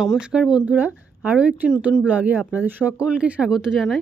নমস্কার বন্ধুরা, আরও একটি নতুন ব্লগে আপনাদের সকলকে স্বাগত জানাই।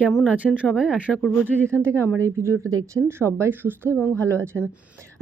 কেমন আছেন সবাই? আশা করব যে যেখান থেকে আমার এই ভিডিওটা দেখছেন, সবাই সুস্থ এবং ভালো আছেন।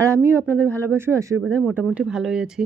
আর আমিও আপনাদের ভালোবাসার আশীর্বাদে মোটামুটি ভালোই আছি।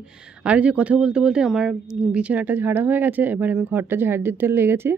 আর যে কথা বলতে বলতে আমার বিছানাটা ঝাড়া হয়ে গেছে, এবার আমি ঘরটা ঝাড় দিতে লেগেছি।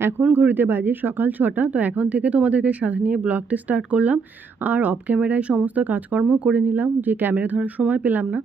এখন ঘড়িতে বাজে সকাল ছটা তো এখন থেকে তোমাদেরকে সাথে নিয়ে ব্লগটি স্টার্ট করলাম। আর অফ ক্যামেরায় সমস্ত কাজকর্ম করে নিলাম যে ক্যামেরা ধরার সময় পেলাম না।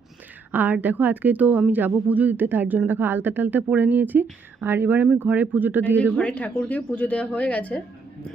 আর দেখো আজকে তো আমি যাব পুজো দিতে তার জন্য দেখো আলতা টালতা পরে নিয়েছি। আর এবার আমি ঘরে পুজোটা দিয়ে দেবো। ঘরে ঠাকুরকে পুজো দেওয়া হয়ে গেছে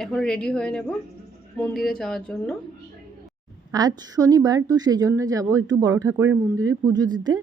এখন রেডি হয়ে নেব মন্দিরে যাওয়ার জন্য। আজ শনিবার তো সেই জন্য যাব একটু বড় ঠাকুরের মন্দিরে পুজো দিতে।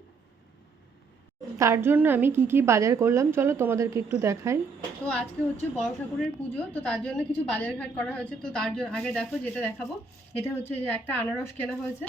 তার জন্য আমি কি কি বাজার করলাম, চলো তোমাদেরকে একটু দেখাই। তো আজকে হচ্ছে বড় ঠাকুরের পুজো, তো তার জন্য কিছু বাজার ঘাট করা হয়েছে, তো তার জন্য আগে দেখো যেটা দেখাবো। এটা হচ্ছে যে একটা আনারস কেনা হয়েছে।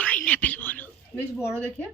বেশ বড় দেখে।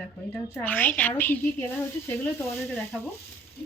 দেখো, এটা হচ্ছে আনারস। আরও কী কী কেনা হয়েছে সেগুলো তোমাদেরকে দেখাবো।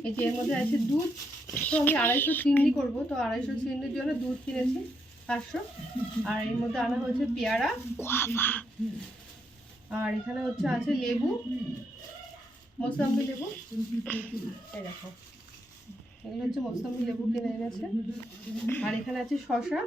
এই যে এর মধ্যে আছে দুধ। তো আমি আড়াইশো চিংড়ি করব, তো আড়াইশো চিংড়ির জন্য দুধ কিনেছি, পাঁচশো। আর এর মধ্যে আনা হয়েছে পেয়ারা। আর এখানে হচ্ছে আছে লেবু। মৌসাম্বি লেবু? এই দেখো। এগুলো হচ্ছে মৌসাম্বি লেবু কিনে এনেছে। আর এখানে আছে শশা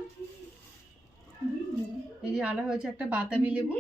এই যে আনা হয়েছে একটা বাতাবি লেবু।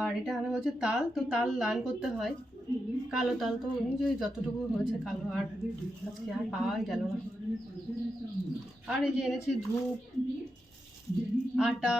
আর এটা আনা হয়েছে তাল। তো তাল লাল করতে হয়। কালো তাল তো অনুযায়ী যতটুকু হয়েছে কালো। আর আজকে আর পাওয়াই গেল না। আর এই যে এনেছে ধূপ, আটা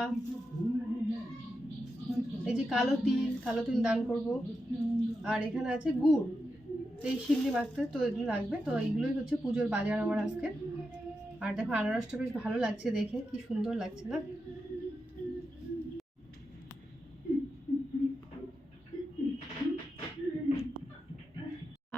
এই যে কালো তিল কালো তিল দান করব। আর এখানে আছে গুড়। তো এই শিমলি মাখতে তো এগুলো লাগবে। তো এইগুলোই হচ্ছে পুজোর বাজার আমার আজকে। আর দেখো আনারসটা বেশ ভালো লাগছে দেখে। কি সুন্দর লাগছে না?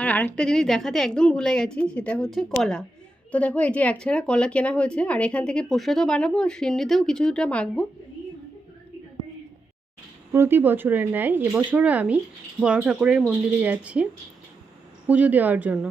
আর আরেকটা জিনিস দেখাতে একদম ভুলে গেছি, সেটা হচ্ছে কলা। তো দেখো এই যে এক কলা কেনা হয়েছে, আর এখান থেকে প্রসাদও বানাবো আর সিন্নিতেও কিছুটা মাখবো। প্রতি বছরের ন্যায় এবছরও আমি বড় ঠাকুরের মন্দিরে যাচ্ছি পুজো দেওয়ার জন্য।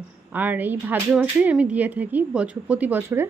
আর এই ভাদ্র মাসেই আমি দিয়ে থাকি বছর, প্রতি বছরে।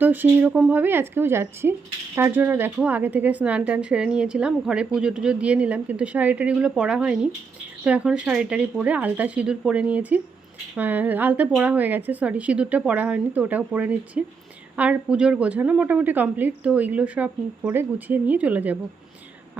তো সেই রকমভাবেই আজকেও যাচ্ছি। তার জন্য দেখো, আগে থেকে স্নান টান সেরে নিয়েছিলাম, ঘরে পুজো টুজো দিয়ে নিলাম, কিন্তু শাড়ি টাড়িগুলো পরা হয়নি। তো এখন শাড়ি টাড়ি পরে আলতা সিঁদুর পরে নিয়েছি। আলতা পরা হয়ে গেছে সরি সিঁদুরটা পরা হয়নি, তো ওটাও পরে নিচ্ছি। আর পুজোর গোছানো মোটামুটি কমপ্লিট তো এইগুলো সব পরে গুছিয়ে নিয়ে চলে যাব।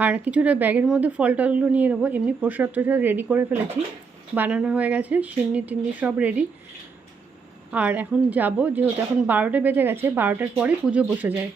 আর কিছুটা ব্যাগের মধ্যে ফল টলগুলো নিয়ে নেব। এমনি প্রসাদ টসাদ রেডি করে ফেলেছি। বানানো হয়ে গেছে, সিন্নি টিন্নি সব রেডি আর এখন যাব, যেহেতু এখন বারোটা বেজে গেছে, বারোটার পরে পুজো বসে যায়।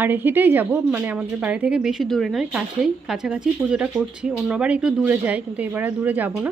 আর হেঁটেই যাব মানে আমাদের বাড়ি থেকে বেশি দূরে নয়, কাছেই, কাছাকাছি পুজোটা করছি। অন্যবার একটু দূরে যাই, কিন্তু এবারে দূরে যাব না।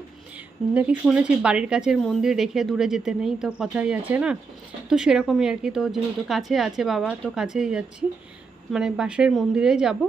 নাকি শুনেছি বাড়ির কাছের মন্দির রেখে দূরে যেতে নেই, তো কথাই আছে না? তো সেরকমই আর কি, তো যেহেতু কাছে আছে বাবা, তো কাছেই যাচ্ছি। মানে বাসের মন্দিরেই যাব।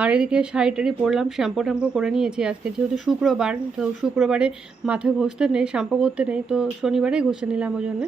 আর এদিকে শাড়ি টাড়ি পরলাম, শ্যাম্পু ট্যাম্পু করে নিয়েছি আজকে। যেহেতু শুক্রবার, তো শুক্রবারে মাথায় ঘষতে নেই, শ্যাম্পু করতে নেই, তো শনিবারেই ঘষে নিলাম ওই জন্যে।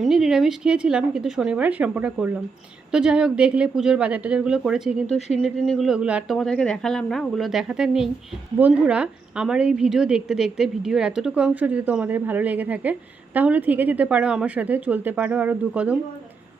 এমনি নিরামিষ খেয়েছিলাম, কিন্তু শনিবারে শ্যাম্পুটা করলাম। তো যাই হোক, দেখলে পুজোর বাজার টাজারগুলো করেছি, কিন্তু সিন্নি টিন্নিগুলো ওগুলো আর তোমাদেরকে দেখালাম না, ওগুলো দেখাতে নেই। বন্ধুরা, আমার এই ভিডিও দেখতে দেখতে, ভিডিওর এতটুকু অংশ যদি তোমাদের ভালো লেগে থাকে, তাহলে থেকে যেতে পারো আমার সাথে, চলতে পারো আরও দু কদম।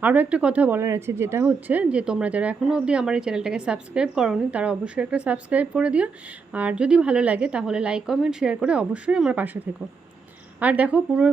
আরও একটা কথা বলার আছে, যেটা হচ্ছে যে তোমরা যারা এখনও অবধি আমার এই চ্যানেলটাকে সাবস্ক্রাইব করোনি, তারা অবশ্যই একটা সাবস্ক্রাইব করে দিও। আর যদি ভালো লাগে, তাহলে লাইক, কমেন্ট, শেয়ার করে অবশ্যই আমার পাশে থেকো। আর দেখো, পুরো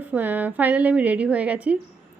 ফাইনালি আমি রেডি হয়ে গেছি।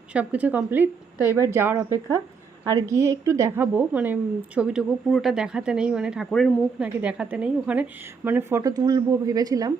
সব কিছু কমপ্লিট তো এবার যাওয়ার অপেক্ষা। আর গিয়ে একটু দেখাবো মানে ছবিটুকু পুরোটা দেখাতে নেই মানে ঠাকুরের মুখ নাকি দেখাতে নেই। ওখানে মানে ফটো তুলবো ভেবেছিলাম।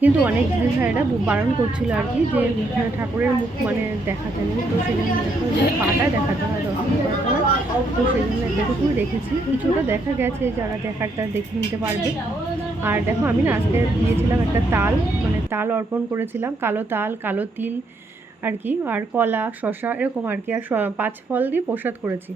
কিন্তু অনেক ভাইয়েরা বারণ করছিল আর কি যে ঠাকুরের মুখ মানে দেখাতে নেই। তো সেই জন্য পাটা দেখাতে হয় দর্শন করতে তো সেই জন্য এতটুকুই রেখেছি কিছুটা দেখা গেছে, যারা দেখারটা দেখে নিতে পারবে। আর দেখো আমি না আজকে দিয়েছিলাম একটা তাল মানে তাল অর্পণ করেছিলাম, কালো তাল, কালো তিল আর কি, আর কলা শশা এরকম আর কি, আর পাঁচ ফল দিয়ে প্রসাদ করেছি।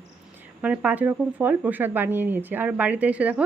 মানে পাঁচ রকম ফল প্রসাদ বানিয়ে নিয়েছি। আর বাড়িতে এসে দেখো,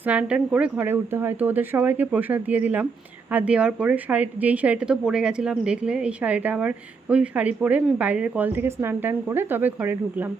স্নান টান করে ঘরে উঠতে হয়। তো ওদের সবাইকে প্রসাদ দিয়ে দিলাম। আর দেওয়ার পরে শাড়ি, যেই শাড়িটা তো পরে গেছিলাম দেখলে, এই শাড়িটা আবার ওই শাড়ি পরে আমি বাইরের কল থেকে স্নান টান করে তবে ঘরে ঢুকলাম।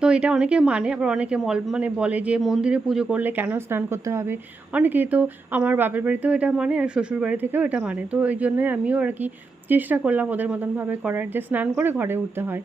তো এটা অনেকে মানে আবার অনেকে মল মানে বলে যে মন্দিরে পুজো করলে কেন স্নান করতে হবে? অনেকে তো আমার বাপের বাড়িতেও এটা মানে আর শ্বশুর বাড়ি থেকেও এটা মানে। তো এই জন্যই আমিও আর কি চেষ্টা করলাম ওদের মতনভাবে করার, যে স্নান করে ঘরে উঠতে হয়।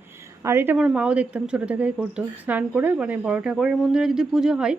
আর এটা আমার মাও দেখতাম, ছোটো থেকেই করতো। স্নান করে মানে বড় ঠাকুরের মন্দিরে যদি পুজো হয়,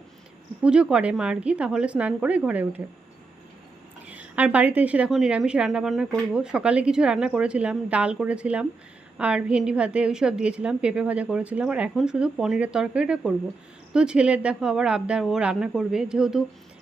পুজো করে মা আর কি, তাহলে স্নান করে ঘরে ওঠে আর বাড়িতে এসে দেখো নিরামিষ রান্না বান্না করব। সকালে কিছু রান্না করেছিলাম, ডাল করেছিলাম, আর ভেন্ডি ভাতে ওই সব দিয়েছিলাম, পেঁপে ভাজা করেছিলাম, আর এখন শুধু পনিরের তরকারিটা করব। তো ছেলের দেখো আবার আবদার, ও রান্না করবে, যেহেতু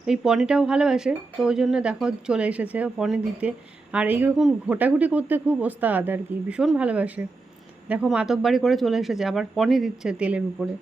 ওই পনিরটাও ভালোবাসে, তো ওই জন্য দেখো চলে এসেছে পনির দিতে। আর এইরকম ঘোটাঘুটি করতে খুব ওস্তাদ আর কি, ভীষণ ভালোবাসে। দেখো মাতব বাড়ি করে চলে এসেছে, আবার পনির দিচ্ছে তেলের উপরে।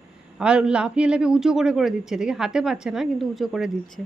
আর লাফিয়ে লাফিয়ে উঁচু করে করে দিচ্ছে, দেখি হাতে পাচ্ছে না, কিন্তু উঁচু করে দিচ্ছে।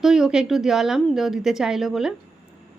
তো ওই ওকে একটু দেওয়ালাম দিতে চাইলো বলে।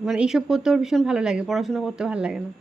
মানে এইসব করতে ওর ভীষণ ভালো লাগে, পড়াশোনা করতে ভালো লাগে না।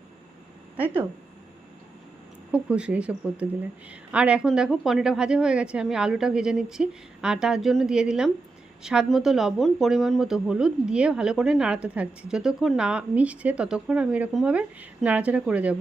তাই তো? খুব খুশি এইসব করতে দিলে। আর এখন দেখো পনিরটা ভাজা হয়ে গেছে, আমি আলুটা ভেজে নিচ্ছি, আর তার জন্য দিয়ে দিলাম স্বাদ মতো লবণ, পরিমাণ মতো হলুদ দিয়ে ভালো করে নাড়াতে থাকছি। যতক্ষণ না মিশছে, ততক্ষণ আমি এরকমভাবে নাড়াচাড়া করে যাব।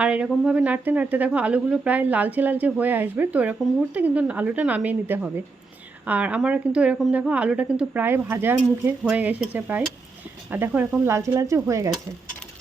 আর এরকমভাবে নাড়তে নাড়তে দেখো আলুগুলো প্রায় লালচে লালচে হয়ে আসবে, তো এরকম মুহূর্তে কিন্তু আলুটা নামিয়ে নিতে হবে। আর আমার কিন্তু এরকম দেখো আলুটা কিন্তু প্রায় ভাজার মুখে হয়ে এসেছে প্রায়। আর দেখো এরকম লালচে লালচে হয়ে গেছে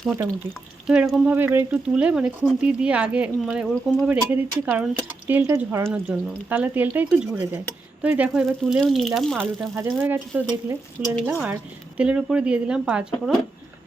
মোটামুটি। তো এরকমভাবে এবার একটু তুলে মানে খুন্তি দিয়ে আগে মানে ওরকমভাবে রেখে দিচ্ছি কারণ তেলটা ঝরানোর জন্য। তাহলে তেলটা একটু ঝরে যায়। তো এই দেখো, এবার তুলেও নিলাম। আলুটা ভাজা হয়ে গেছে তো দেখলে, তুলে নিলাম। আর তেলের উপরে দিয়ে দিলাম পাঁচ ফোড়ন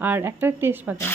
আর একটা তেজপাতা।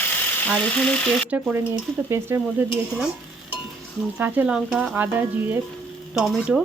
আর এখানে পেস্টটা করে নিয়েছি। তো পেস্টের মধ্যে দিয়েছিলাম কাঁচা লঙ্কা, আদা, জিরে, টমেটো,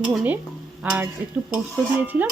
ধনে আর একটু পোস্ত দিয়েছিলাম,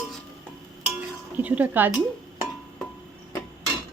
কিছুটা কাজু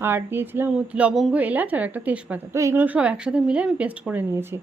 আর দিয়েছিলাম লবঙ্গ, এলাচ আর একটা তেজপাতা। তো এগুলো সব একসাথে মিলে আমি পেস্ট করে নিয়েছি।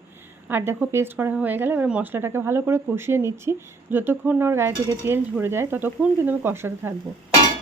আর দেখো পেস্ট করা হয়ে গেলে এবার মশলাটাকে ভালো করে কষিয়ে নিচ্ছি। যতক্ষণ না ওর গায়ে থেকে তেল ঝরে যায়, ততক্ষণ কিন্তু আমি কষাতে থাকব।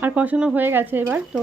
আর কষানো হয়ে গেছে এবার, তো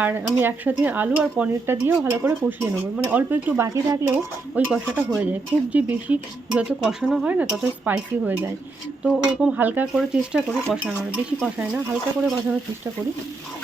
আর আমি একসাথে আলু আর পনিরটা দিয়েও ভালো করে কষিয়ে নেব। মানে অল্প একটু বাকি থাকলেও ওই কষাটা হয়ে যায়। খুব যে বেশি যত কষানো হয় না, তত স্পাইসি হয়ে যায়। তো ওরকম হালকা করে চেষ্টা করি কষানোর। বেশি কষায় না, হালকা করে কষানোর চেষ্টা করি।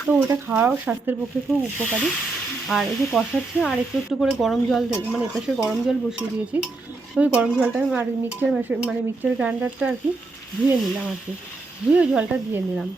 তো ওটা খাওয়াও স্বাস্থ্যের পক্ষে খুব উপকারী। আর এই যে কষাচ্ছি, আর একটু একটু করে গরম জল মানে এপাশে গরম জল বসিয়ে দিয়েছি। ওই গরম জলটা আর মিক্সচার মানে মিক্সচার গ্রাইন্ডারটা আর কি ধুয়ে নিলাম আর কি। ধুয়ে জলটা দিয়ে নিলাম।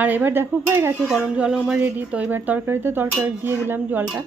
আর এবার দেখো হয়ে গেছে, গরম জলও আমার রেডি তো এবার তরকারিতে তরকারি দিয়ে দিলাম জলটা।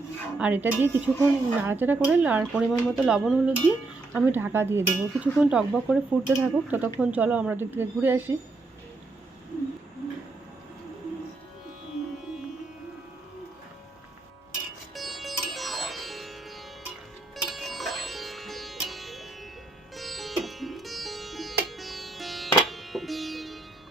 আর এটা দিয়ে কিছুক্ষণ নাড়াচাড়া করে আর পরিমাণ মতো লবণ, হলুদ দিয়ে আমি ঢাকা দিয়ে দেবো। কিছুক্ষণ টকবক করে ফুটতে থাকুক, ততক্ষণ চলো আমরা দিক থেকে ঘুরে আসি।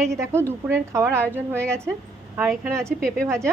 এই যে দেখো, দুপুরের খাওয়ার আয়োজন হয়ে গেছে। আর এখানে আছে পেঁপে ভাজা,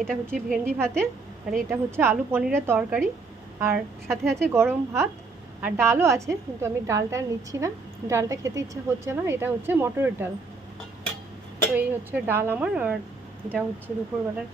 এটা হচ্ছে ভেন্ডি ভাতে, আর এটা হচ্ছে আলু পনিরের তরকারি, আর সাথে আছে গরম ভাত, আর ডালও আছে, কিন্তু আমি ডালটা নিচ্ছি না। ডালটা খেতে ইচ্ছা হচ্ছে না, এটা হচ্ছে মটরের ডাল। তো এই হচ্ছে ডাল আমার, আর এটা হচ্ছে দুপুরবেলার।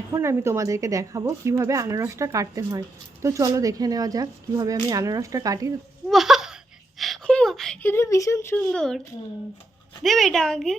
এখন আমি তোমাদেরকে দেখাবো কীভাবে আনারসটা কাটতে হয়। তো চলো দেখে নেওয়া যাক কীভাবে আমি আনারসটা কাটি। এটা ভীষণ সুন্দর। দেবে এটা আমাকে।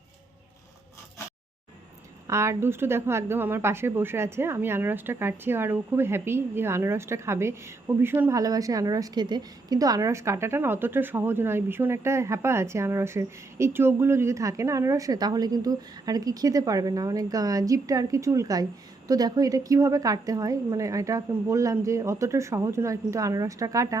আর দুষ্টু দেখো একদম আমার পাশে বসে আছে। আমি আনারসটা কাটছি আর ও খুব হ্যাপি যে আনারসটা খাবে। ও ভীষণ ভালোবাসে আনারস খেতে। কিন্তু আনারস কাটাটা না অতটা সহজ নয়। ভীষণ একটা হ্যাপা আছে আনারসের। এই চোখগুলো যদি থাকে না আনারসে, তাহলে কিন্তু আর কি খেতে পারবে না। মানে জিভটা আর কি চুলকায়। তো দেখো এটা কীভাবে কাটতে হয়? মানে এটা বললাম যে অতটা সহজ নয় কিন্তু আনারসটা কাটা।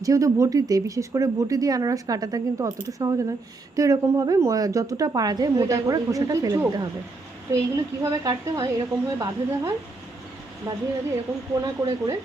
যেহেতু বটিতে বিশেষ করে বটি দিয়ে আনারস কাটাটা কিন্তু অতটা সহজ নয়। তো এরকমভাবে যতটা পারা যায় মোটা করে খোসাটা ফেলে দিতে হবে। তো এইগুলো কীভাবে কাটতে হয়? এরকমভাবে বাঁধে দেওয়া হয়। বাঁধিয়ে বাঁধিয়ে এরকম কোনা করে করে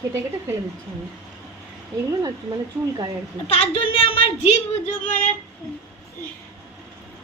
কেটে কেটে ফেলে দিচ্ছি আমি। এইগুলো না মানে চুল চুলকায় আর কি। তার জন্য আমার জিভ মানে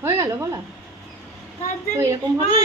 হয়ে গেল বলা তো এরকম ভাবে।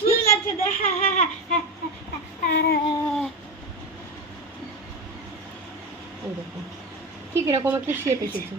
চুল আছে দে হ্যাঁ হ্যাঁ হ্যাঁ হ্যাঁ, হ্যাঁ, হ্যাঁ। ওই দেখো ঠিক এরকম একটা শেপ এসেছে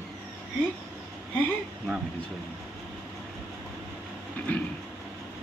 না আমি কিছু।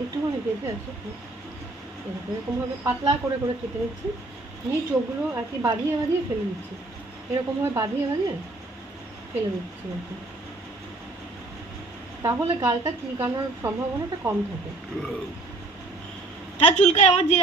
একটুখানি বেঁধে আছে এরকম এরকমভাবে পাতলা করে করে কেটে নিচ্ছি নিয়ে চোখগুলো আর কি বাঁধিয়ে বাঁধিয়ে ফেলে দিচ্ছি এরকমভাবে বাঁধিয়ে বাঁধিয়ে ফেলে দিচ্ছি আর কি তাহলে গালটা চুলকানোর সম্ভাবনাটা কম থাকে তা চুলকায় আমার যে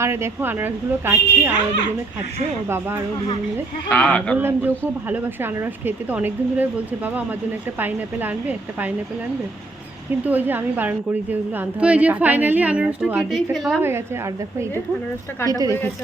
আর দেখো আনারসগুলো কাটছে আর দুজনে খাচ্ছে ওর বাবা আর ও দুজনে মিলে। বললাম যে ও খুব ভালোবাসে আনারস খেতে। তো অনেকদিন ধরে বলছে বাবা আমার জন্য একটা পাইনঅ্যাপেল আনবে একটা পাইনঅ্যাপেল আনবে। কিন্তু ওই যে আমি বারণ করি যে ওইগুলো আনতে হবে তো এই যে না, আনারসটা কেটেই ফেললাম। হয়ে গেছে। আর দেখো এই দেখো আনারসটা কেটে রেখেছি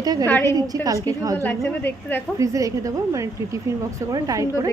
এটা রেখে দিচ্ছি কালকে খাওয়ার জন্য। দেখতে দেখো। ফ্রিজে রেখে দেবো মানে টিফিন বক্সে করে টাইট করে।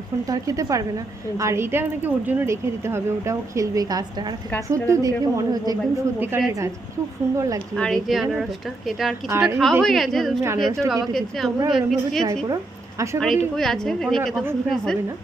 এখন তো আর খেতে পারবে না। আর এইটা নাকি ওর জন্য রেখে দিতে হবে ওটাও খেলবে গাছটা। আর সত্যি দেখে মনে হচ্ছে একদম সত্যিকারের গাছ। খুব সুন্দর লাগছে আর এই যে আনারসটা এটা আর কিছুটা খাওয়া হয়ে গেছে আনারসটা বাবা খেয়েছে আমি তোমরা এক পিস এরকমভাবে try খেয়েছি। করো। আশা করি এইটুকুই আছে, রেখে দেবো ফ্রিজে। হবে না।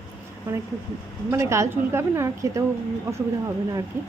মানে মানে গাল চুলকাবে না আর খেতেও অসুবিধা হবে না আর কি।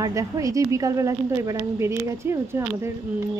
আর দেখো, এই যে বিকালবেলা কিন্তু এবারে আমি বেরিয়ে গেছি, হচ্ছে আমাদের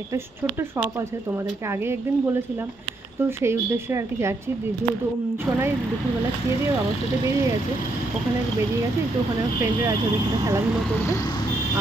একটা ছোট্ট শপ আছে তোমাদেরকে আগে একদিন বলেছিলাম। তো সেই উদ্দেশ্যে আর কি যাচ্ছি যেহেতু সোনাই দুপুরবেলা খেয়ে দিয়ে আমার সাথে বেরিয়ে গেছে। ওখানে বেরিয়ে গেছে, একটু ওখানে ফ্রেন্ডরা আছে, ওদের সাথে খেলাধুলো করবে।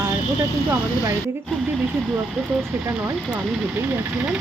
আর ওটা কিন্তু আমাদের বাড়ি থেকে খুব যে বেশি দূরত্ব তো সেটা নয়, তো আমি হেঁটেই যাচ্ছিলাম।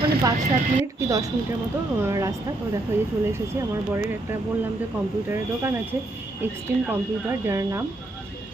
মানে পাঁচ সাত মিনিট কি দশ মিনিটের মতো রাস্তা। তো দেখো, এই চলে এসেছি। আমার বরের একটা বললাম যে কম্পিউটারের দোকান আছে এক্সট্রিম কম্পিউটার যার নাম।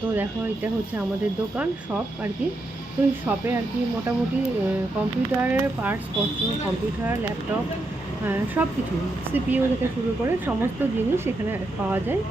তো দেখো, এটা হচ্ছে আমাদের দোকান শপ আর কি তো এই শপে আর কি মোটামুটি কম্পিউটারের পার্টস পত্র কম্পিউটার ল্যাপটপ সব কিছু সিপিইউ থেকে শুরু করে সমস্ত জিনিস এখানে পাওয়া যায়।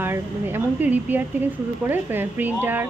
আর মানে এমনকি রিপেয়ার থেকে শুরু করে প্রিন্টার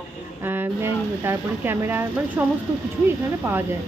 তারপরে ক্যামেরা মানে সমস্ত কিছুই এখানে পাওয়া যায়।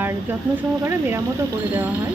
আর যত্ন সহকারে মেরামতও করে দেওয়া হয়।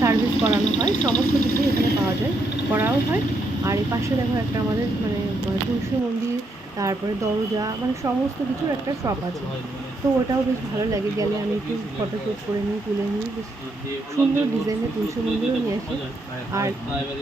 সার্ভিস করানো হয়, সমস্ত কিছুই এখানে পাওয়া যায়, করাও হয়। আর এই পাশে দেখো একটা আমাদের মানে তুলসী মন্দির, তারপরে দরজা মানে সমস্ত কিছুর একটা শপ আছে। তো ওটাও বেশ ভালো লাগে। গেলে আমি একটু ফটো শ্যুট করে নিই, তুলে নিই। বেশ সুন্দর ডিজাইনের তুলসী মন্দিরও নিয়ে আসি। আর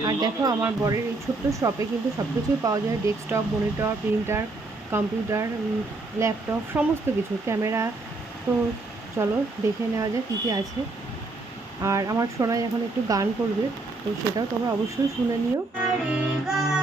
আর দেখো আমার বরের এই ছোট্ট শপে কিন্তু সব কিছুই পাওয়া যায়। Desktop monitor printer computer laptop সমস্ত কিছু ক্যামেরা তো চলো দেখে নেওয়া যাক কী কী আছে। আর আমার সোনাই এখন একটু গান করবে, তো সেটাও তোমরা অবশ্যই শুনে নিও। Obrigada.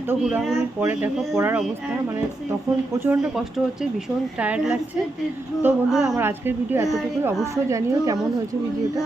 এত হুড়াহুড়ি পরে দেখো, পড়ার অবস্থা মানে তখন প্রচণ্ড কষ্ট হচ্ছে, ভীষণ টায়ার্ড লাগছে। তো বন্ধুরা, আমার আজকের ভিডিও এতটুকুই। অবশ্যই জানিও কেমন হয়েছে ভিডিওটা